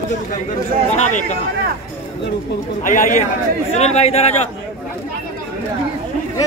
कहाँ पे कहाँ? आइए आइए। सुनील भाई इधर आ जाओ।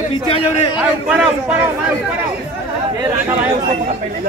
पीछे आ जाओ रे। ऊपर आओ ऊपर आओ मैं ऊपर आओ। ये राघव भाई उसको पकड़ पहले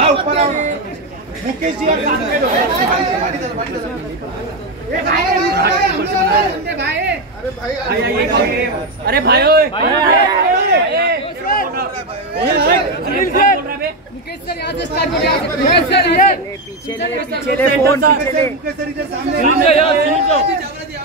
हाँ ऊपर आओ। मुकेश जी काम करो आइए आइए अरे भाई ओए सुनील सर मुकेश सर यहाँ से स्टार्ट करिए मुकेश सर ये पीछे ले पीछे ले फ़ोन पीछे ले मुकेश सर इधर सामने सुनील सर यार सुनील सर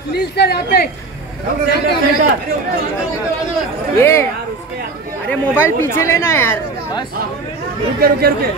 सुनील सर यहाँ पे। ये अरे मोबाइल पीछे लेना यार। रुके रुके रुके।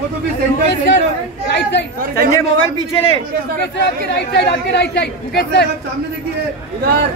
वो भी centre Mukesh sir centre right side Sanjay mobile पीछे ले। आपके राइट साइड आपके राइट साइड मुकेश सर। सामने देखिए इधर।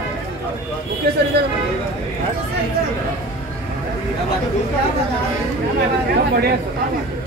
रुके सर इधर। बढ़िया